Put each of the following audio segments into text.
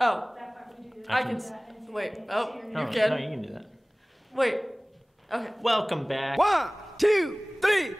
Oh, That part we do. I I can. can- s- Wait. Oh, you No, no, can. you can do that. Wait. Okay. Welcome back. One, two, three.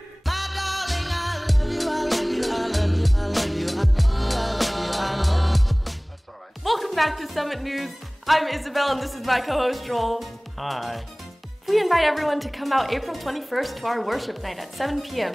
Welcome back to Summit News. I'm Isabel, and this is my co-host Joel. Hi. We invite everyone to come out April 21st to our worship night at 7 p.m.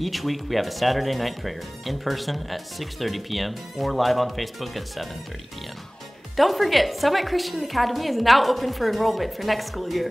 Each week we have a Saturday night prayer in person at 6:30 p.m. or live on Facebook at 7:30 p.m. Don't forget, Summit Christian Academy is now open for enrollment for next school year.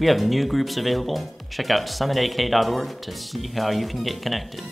We have new groups available. Check out summitak.org to see how you can get connected.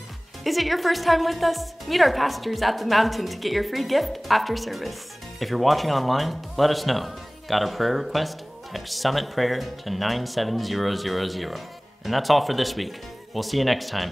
Is it your first time with us? Meet our pastors at the mountain to get your free gift after service. If you're watching online, let us know. Got a prayer request? Text Summit Prayer to 97000. And that's all for this week. We'll see you next time.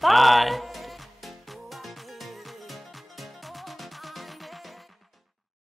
Bye. Bye.